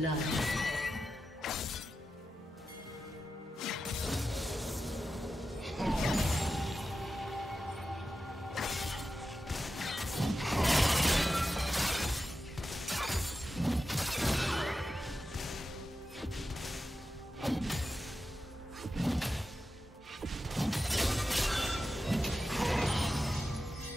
blood.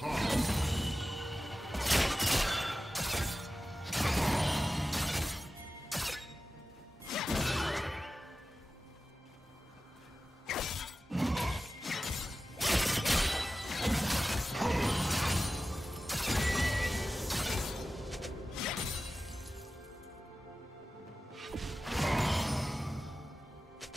Hard.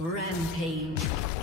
Rampage.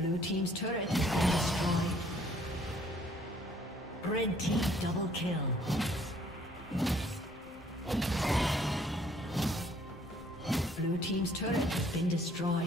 Blue Team's turret has been destroyed. Red Team double kill. Blue Team's turret has been destroyed.